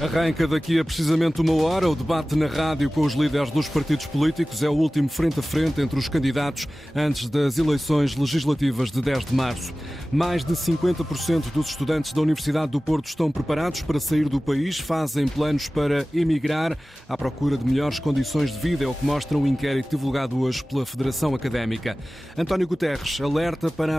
Arranca daqui a precisamente uma hora o debate na rádio com os líderes dos partidos políticos. É o último frente a frente entre os candidatos antes das eleições legislativas de 10 de março. Mais de 50% dos estudantes da Universidade do Porto estão preparados para sair do país, fazem planos para emigrar à procura de melhores condições de vida, é o que mostra um inquérito divulgado hoje pela Federação Académica. António Guterres alerta para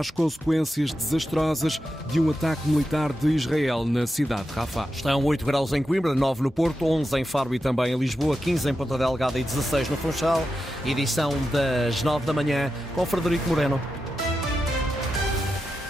as consequências desastrosas de um ataque militar de Israel na cidade de Rafah. Estão 8 graus em Coimbra, 9 no Porto, 11 em Faro e também em Lisboa, 15 em Ponta Delgada e 16 no Funchal. Edição das 9 da manhã com Frederico Moreno.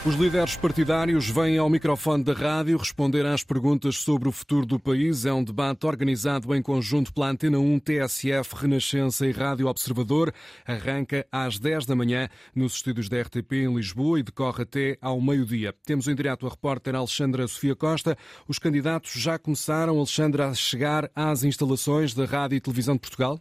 Os líderes partidários vêm ao microfone da rádio responder às perguntas sobre o futuro do país. É um debate organizado em conjunto pela Antena 1, TSF, Renascença e Rádio Observador. Arranca às 10 da manhã nos estúdios da RTP em Lisboa e decorre até ao meio-dia. Temos em direto a repórter Alexandra Sofia Costa. Os candidatos já começaram, Alexandra, a chegar às instalações da Rádio e Televisão de Portugal?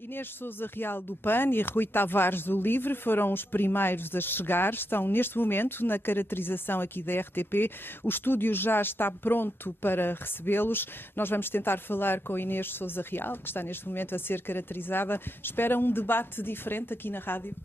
Inês Souza Real do PAN e Rui Tavares do Livre foram os primeiros a chegar. Estão neste momento na caracterização aqui da RTP. O estúdio já está pronto para recebê-los. Nós vamos tentar falar com Inês Souza Real, que está neste momento a ser caracterizada. Espera um debate diferente aqui na rádio?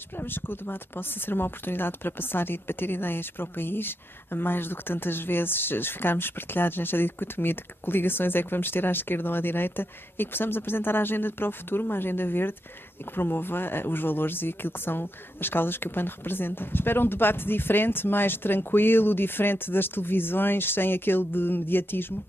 Esperamos que o debate possa ser uma oportunidade para passar e debater ideias para o país, mais do que tantas vezes ficarmos partilhados nesta dicotomia de que coligações é que vamos ter à esquerda ou à direita e que possamos apresentar a agenda para o futuro, uma agenda verde e que promova eh, os valores e aquilo que são as causas que o PAN representa. Espera um debate diferente, mais tranquilo, diferente das televisões, sem aquele de mediatismo?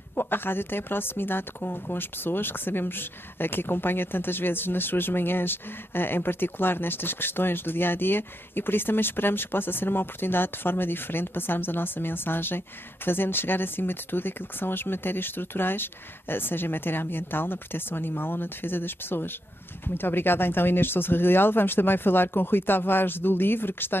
Bom, a rádio tem a proximidade com, com as pessoas, que sabemos uh, que acompanha tantas vezes nas suas manhãs, uh, em particular nestas questões do dia a dia, e por isso também esperamos que possa ser uma oportunidade de forma diferente passarmos a nossa mensagem, fazendo chegar acima de tudo aquilo que são as matérias estruturais, uh, seja em matéria ambiental, na proteção animal ou na defesa das pessoas. Muito obrigada, então, Inês Sousa Real. Vamos também falar com Rui Tavares do Livre, que está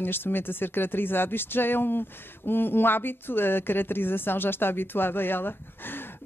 neste momento a ser caracterizado. Isto já é um, um, um hábito, a caracterização já está habituada a ela?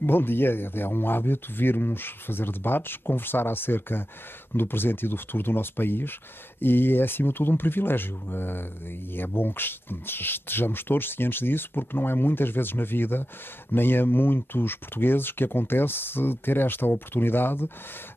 Bom dia, é um hábito virmos fazer debates, conversar acerca do presente e do futuro do nosso país e é, acima de tudo, um privilégio. Uh, e é bom que estejamos todos cientes disso, porque não é muitas vezes na vida, nem a muitos portugueses, que acontece ter esta oportunidade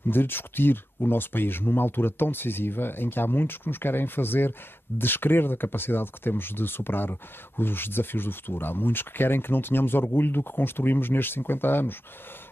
de discutir o nosso país numa altura tão decisiva em que há muitos que nos querem fazer descrer da capacidade que temos de superar os desafios do futuro. Há muitos que querem que não tenhamos orgulho do que construímos nestes 50 anos.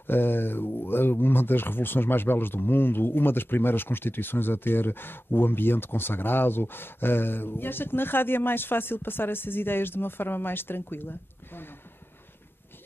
Uh, uma das revoluções mais belas do mundo, uma das primeiras constituições a ter o ambiente consagrado. Uh... E acha que na rádio é mais fácil passar essas ideias de uma forma mais tranquila? Ou não?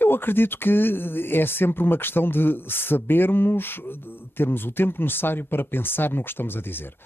Eu acredito que é sempre uma questão de sabermos, termos o tempo necessário para pensar no que estamos a dizer.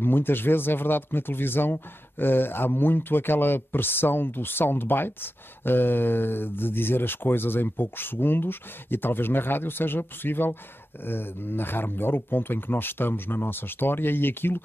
Muitas vezes é verdade que na televisão uh, há muito aquela pressão do soundbite, uh, de dizer as coisas em poucos segundos, e talvez na rádio seja possível uh, narrar melhor o ponto em que nós estamos na nossa história e aquilo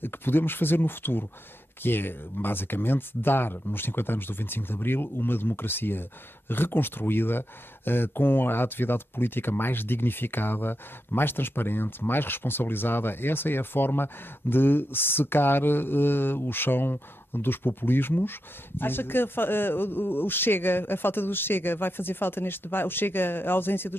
que podemos fazer no futuro que é basicamente dar, nos 50 anos do 25 de Abril, uma democracia reconstruída, uh, com a atividade política mais dignificada, mais transparente, mais responsabilizada. Essa é a forma de secar uh, o chão dos populismos. Acha que uh, o Chega, a falta do Chega vai fazer falta neste debate? O Chega, a ausência do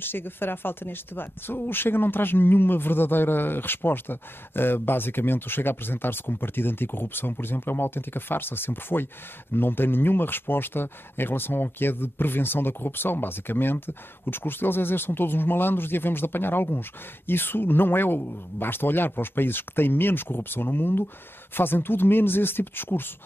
Chega fará falta neste debate? O Chega não traz nenhuma verdadeira resposta. Uh, basicamente, o Chega a apresentar-se como partido anticorrupção, por exemplo, é uma autêntica farsa, sempre foi. Não tem nenhuma resposta em relação ao que é de prevenção da corrupção. Basicamente, o discurso deles é dizer são todos uns malandros e devemos de apanhar alguns. Isso não é. Basta olhar para os países que têm menos corrupção no mundo fazem tudo menos esse tipo de discurso.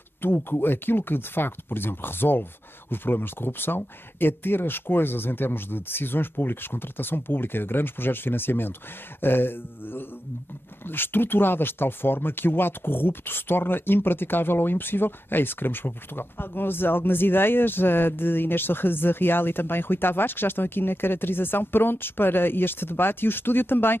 Tu, aquilo que de facto, por exemplo, resolve os problemas de corrupção é ter as coisas em termos de decisões públicas, contratação pública, grandes projetos de financiamento, uh, estruturadas de tal forma que o ato corrupto se torna impraticável ou impossível. É isso que queremos para Portugal. Alguns, algumas ideias uh, de Inês Sorreza Real e também Rui Tavares, que já estão aqui na caracterização, prontos para este debate e o estúdio também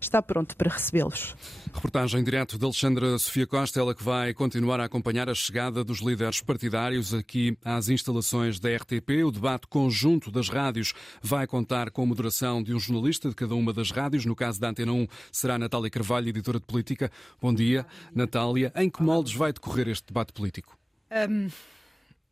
está pronto para recebê-los. Reportagem direto de Alexandra Sofia Costa, ela que vai continuar a acompanhar a chegada dos líderes partidários aqui às instalações da RTP. O debate conjunto das rádios vai contar com a moderação de um jornalista de cada uma das rádios. No caso da Antena 1, será Natália Carvalho, editora de política. Bom dia, Natália. Em que moldes vai decorrer este debate político? Um,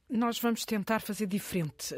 nós vamos tentar fazer diferente.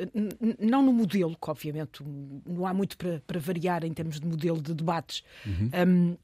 Não no modelo, que obviamente não há muito para, para variar em termos de modelo de debates, uhum. um,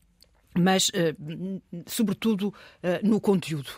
mas, uh, sobretudo, uh, no conteúdo.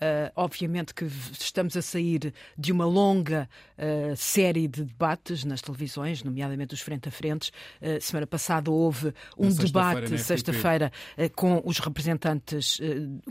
Uh, obviamente que estamos a sair de uma longa uh, série de debates nas televisões, nomeadamente os frente a frentes. Uh, semana passada houve um debate, sexta-feira, com os representantes,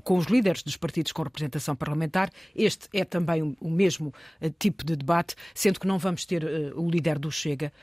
com os líderes dos partidos com representação parlamentar. Este é também o, o mesmo tipo de debate, sendo que não vamos ter o líder do Chega,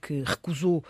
que recusou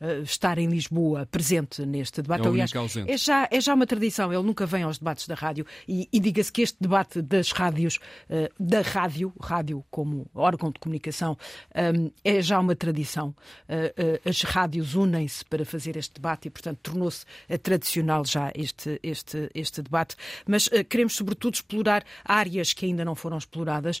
estar em Lisboa presente neste debate. É Aliás, é já, é já uma tradição, ele nunca vem aos debates da rádio e, e diga-se que este debate parte das rádios, eh, da rádio, rádio como órgão de comunicação, eh, é já uma tradição. Eh, as rádios unem-se para fazer este debate e, portanto, tornou-se tradicional já este, este, este debate. Mas queremos, sobretudo, explorar áreas que ainda não foram exploradas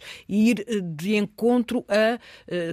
e ir de encontro a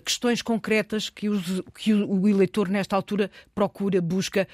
questões concretas que, os, que o eleitor, nesta altura, procura, busca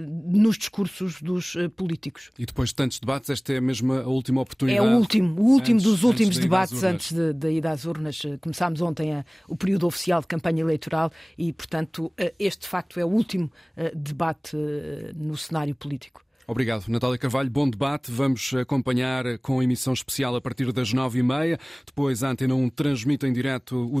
nos discursos dos políticos. E depois de tantos debates, esta é mesmo a última oportunidade. É o último último, o último antes, dos últimos de debates antes da ida às urnas. Começámos ontem a, o período oficial de campanha eleitoral e, portanto, eh, este de facto é o último eh, debate eh, no cenário político. Obrigado, Natália Carvalho. Bom debate. Vamos acompanhar com emissão especial a partir das nove e meia. Depois, a Antena 1 transmite em direto o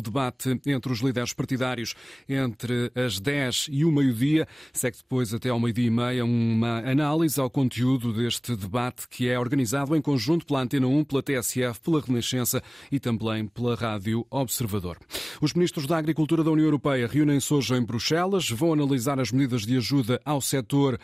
debate entre os líderes partidários entre as dez e o meio-dia. Segue depois, até ao meio-dia e meia, uma análise ao conteúdo deste debate que é organizado em conjunto pela Antena 1, pela TSF, pela Renascença e também pela Rádio Observador. Os ministros da Agricultura da União Europeia reúnem-se hoje em Bruxelas. Vão analisar as medidas de ajuda ao setor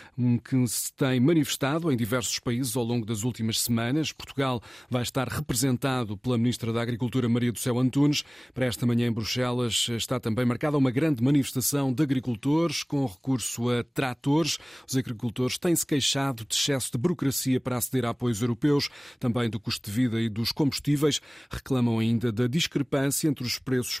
que se tem tem manifestado em diversos países ao longo das últimas semanas. Portugal vai estar representado pela Ministra da Agricultura, Maria do Céu Antunes. Para esta manhã em Bruxelas está também marcada uma grande manifestação de agricultores com recurso a tratores. Os agricultores têm-se queixado de excesso de burocracia para aceder a apoios europeus, também do custo de vida e dos combustíveis. Reclamam ainda da discrepância entre os preços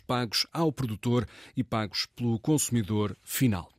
pagos ao produtor e pagos pelo consumidor final.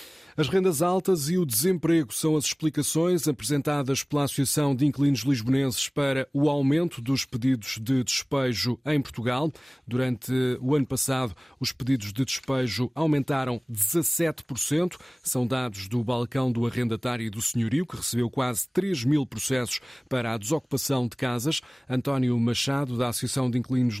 As rendas altas e o desemprego são as explicações apresentadas pela Associação de Inquilinos Lisbonenses para o aumento dos pedidos de despejo em Portugal. Durante o ano passado, os pedidos de despejo aumentaram 17%. São dados do balcão do arrendatário e do senhorio, que recebeu quase 3 mil processos para a desocupação de casas. António Machado, da Associação de Inquilinos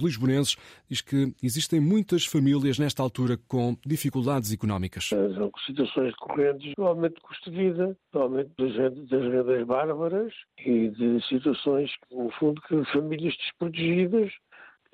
Lisbonenses, diz que existem muitas famílias nesta altura com dificuldades económicas. São situações correntes do aumento de custo de vida, do aumento das rendas bárbaras e de situações, no fundo, que famílias desprotegidas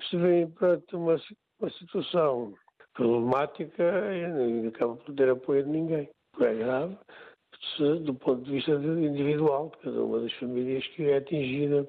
se veem perante uma, uma situação problemática e acabam por ter apoio de ninguém. É grave se, do ponto de vista individual de cada uma das famílias que é atingida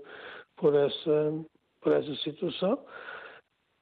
por essa, por essa situação.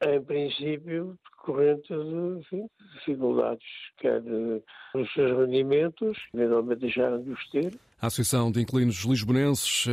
Em princípio, decorrente de enfim, dificuldades, quer nos seus rendimentos, eventualmente deixaram de os ter, a Associação de Inquilinos Lisbonenses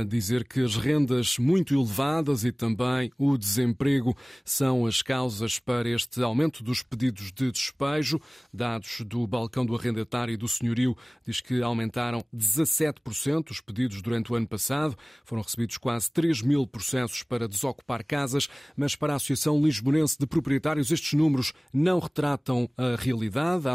a dizer que as rendas muito elevadas e também o desemprego são as causas para este aumento dos pedidos de despejo. Dados do balcão do arrendatário e do senhorio diz que aumentaram 17% os pedidos durante o ano passado. Foram recebidos quase 3 mil processos para desocupar casas, mas para a Associação Lisbonense de Proprietários estes números não retratam a realidade. A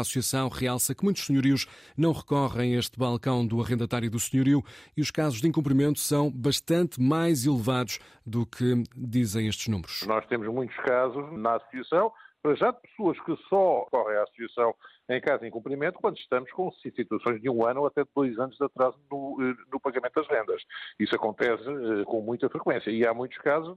Associação realça que muitos senhorios não recorrem a este balcão do arrendatário do senhorio e os casos de incumprimento são bastante mais elevados do que dizem estes números. Nós temos muitos casos na associação, já de pessoas que só correm à associação em caso de incumprimento, quando estamos com situações de um ano ou até de dois anos de atraso no, eh, no pagamento das rendas. Isso acontece eh, com muita frequência e há muitos casos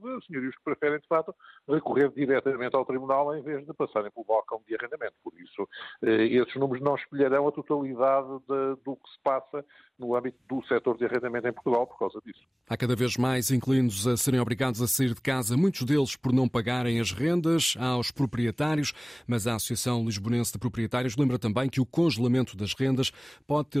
de senhorios que preferem, de fato, recorrer diretamente ao Tribunal em vez de passarem pelo balcão de arrendamento. Por isso, eh, esses números não espelharão a totalidade de, do que se passa no âmbito do setor de arrendamento em Portugal por causa disso. Há cada vez mais inquilinos a serem obrigados a sair de casa, muitos deles por não pagarem as rendas aos proprietários, mas a Associação Lisbonense de Proprietários lembra também que o congelamento das rendas pode ter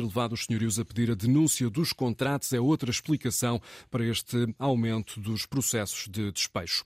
levado os senhorios a pedir a denúncia dos contratos. É outra explicação para este aumento dos processos de despejo.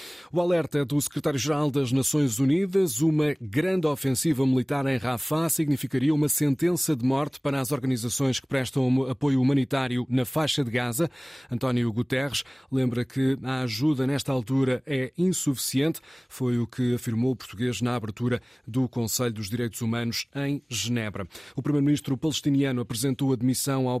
O alerta do secretário-geral das Nações Unidas, uma grande ofensiva militar em Rafah significaria uma sentença de morte para as organizações que prestam apoio humanitário na faixa de Gaza. António Guterres lembra que a ajuda nesta altura é insuficiente. Foi o que afirmou o português na abertura do Conselho dos Direitos Humanos em Genebra. O primeiro-ministro palestiniano apresentou admissão ao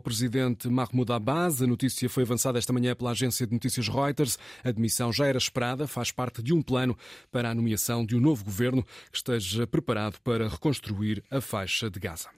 presidente Mahmoud Abbas. A notícia foi avançada esta manhã pela agência de notícias Reuters. A admissão já era esperada, faz parte de um plano para a nomeação de um novo governo que esteja preparado para reconstruir a faixa de Gaza.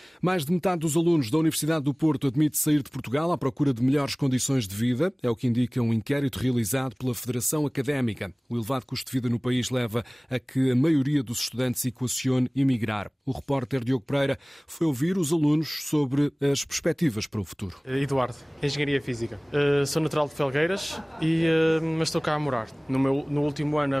Mais de metade dos alunos da Universidade do Porto admite sair de Portugal à procura de melhores condições de vida. É o que indica um inquérito realizado pela Federação Académica. O elevado custo de vida no país leva a que a maioria dos estudantes equacione emigrar. O repórter Diogo Pereira foi ouvir os alunos sobre as perspectivas para o futuro. Eduardo, Engenharia Física. Uh, sou natural de Felgueiras, e, uh, mas estou cá a morar. No, meu, no último ano a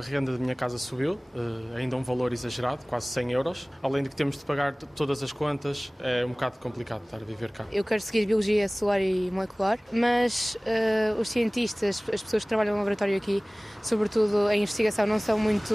renda da minha casa subiu, uh, ainda um valor exagerado, quase 100 euros. Além de que temos de pagar todas as contas, é um bocado complicado estar a viver cá. Eu quero seguir Biologia Celular e Molecular, mas uh, os cientistas, as pessoas que trabalham no laboratório aqui, sobretudo em investigação, não são muito.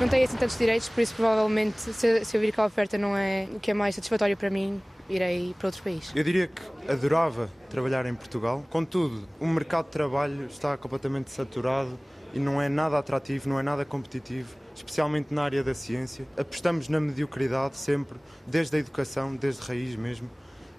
não têm assim tantos direitos, por isso provavelmente se, se eu vir que a oferta não é o que é mais satisfatório para mim, irei para outro país. Eu diria que adorava trabalhar em Portugal, contudo, o mercado de trabalho está completamente saturado e não é nada atrativo, não é nada competitivo especialmente na área da ciência. Apostamos na mediocridade sempre, desde a educação, desde raiz mesmo,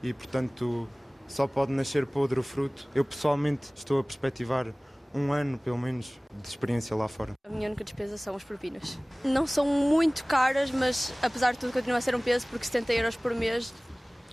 e portanto só pode nascer podre o fruto. Eu pessoalmente estou a perspectivar um ano, pelo menos, de experiência lá fora. A minha única despesa são as propinas. Não são muito caras, mas apesar de tudo continua a ser um peso, porque 70 euros por mês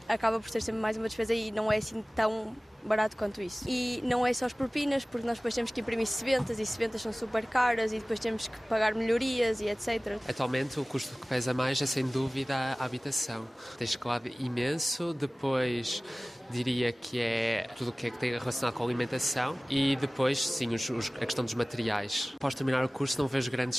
acaba por ser sempre mais uma despesa e não é assim tão barato quanto isso. E não é só as propinas, porque nós depois temos que imprimir seventas e seventas são super caras e depois temos que pagar melhorias e etc. Atualmente o custo que pesa mais é sem dúvida a habitação. Tem escalado imenso, depois diria que é tudo o que é que tem relacionado com a alimentação e depois, sim, os, os, a questão dos materiais. Após terminar o curso, não vejo grandes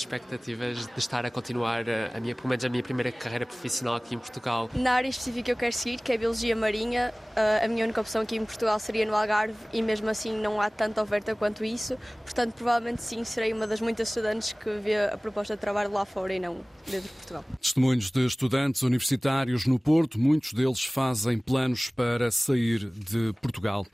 expectativas de estar a continuar a, a minha, pelo menos a minha primeira carreira profissional aqui em Portugal. Na área específica que eu quero seguir, que é a Biologia Marinha, a minha única opção aqui em Portugal seria no Algarve e mesmo assim não há tanta oferta quanto isso, portanto, provavelmente sim, serei uma das muitas estudantes que vê a proposta de trabalho lá fora e não dentro de Portugal. Testemunhos de estudantes universitários no Porto, muitos deles fazem planos para sair de Portugal.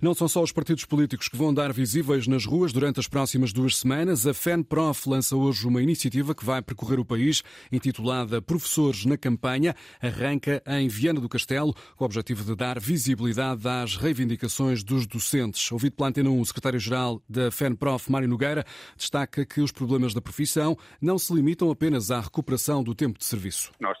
Não são só os partidos políticos que vão dar visíveis nas ruas durante as próximas duas semanas. A FENPROF lança hoje uma iniciativa que vai percorrer o país, intitulada Professores na Campanha. Arranca em Viana do Castelo, com o objetivo de dar visibilidade às reivindicações dos docentes. Ouvido pela Antena 1, o secretário-geral da FENPROF, Mário Nogueira, destaca que os problemas da profissão não se limitam apenas à recuperação do tempo de serviço. Nós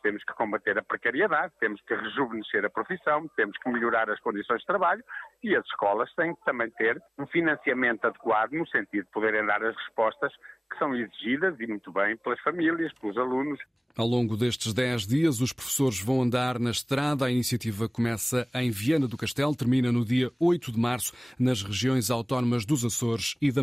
temos que combater a precariedade, temos que rejuvenescer a profissão, temos que melhorar as condições de trabalho e as escolas têm que também ter um financiamento adequado no sentido de poderem dar as respostas que são exigidas e muito bem pelas famílias, pelos alunos. Ao longo destes 10 dias, os professores vão andar na estrada. A iniciativa começa em Viana do Castelo, termina no dia 8 de março nas regiões autónomas dos Açores e da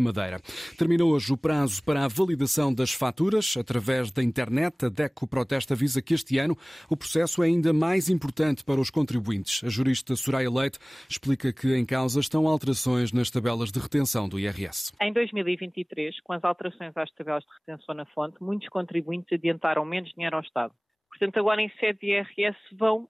Madeira. Termina hoje o prazo para a validação das faturas através da internet. A DECO protesta avisa que este ano o processo é ainda mais importante para os contribuintes. A jurista Soraya Leite explica que em causa estão alterações nas tabelas de retenção do IRS. Em 2023, com as alterações às tabelas de retenção na fonte, muitos contribuintes adiantaram menos dinheiro ao Estado. Portanto, agora em sede de IRS vão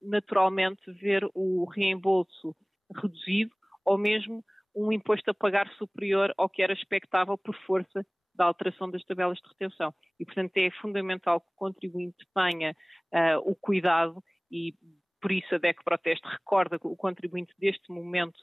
naturalmente ver o reembolso reduzido ou mesmo um imposto a pagar superior ao que era expectável por força da alteração das tabelas de retenção. E, portanto, é fundamental que o contribuinte tenha uh, o cuidado e, por isso, a DEC Proteste recorda o contribuinte deste momento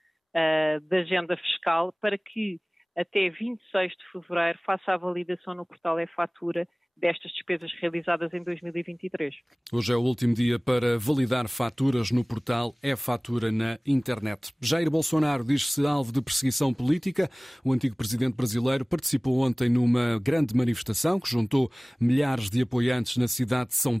uh, da agenda fiscal para que, até 26 de fevereiro, faça a validação no portal e-fatura destas despesas realizadas em 2023. Hoje é o último dia para validar faturas no portal É-Fatura na internet. Jair Bolsonaro diz-se alvo de perseguição política. O antigo presidente brasileiro participou ontem numa grande manifestação que juntou milhares de apoiantes na cidade de São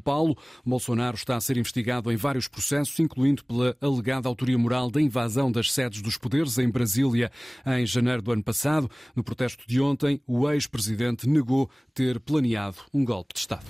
Paulo. Bolsonaro está a ser investigado em vários processos, incluindo pela alegada autoria moral da invasão das sedes dos poderes em Brasília em janeiro do ano passado. No protesto de ontem, o ex-presidente negou ter planeado um golpe de Estado.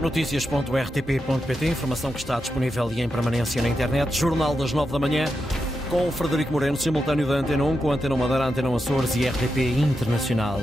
Notícias.rtp.pt, informação que está disponível e em permanência na internet. Jornal das 9 da manhã, com o Frederico Moreno, simultâneo da Antena 1, com a Antena Madeira, Antena Açores e RTP Internacional.